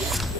Yeah.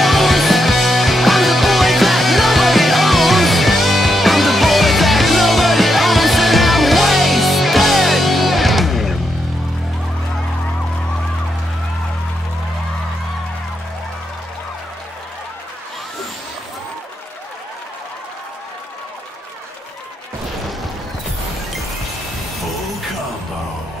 Combo.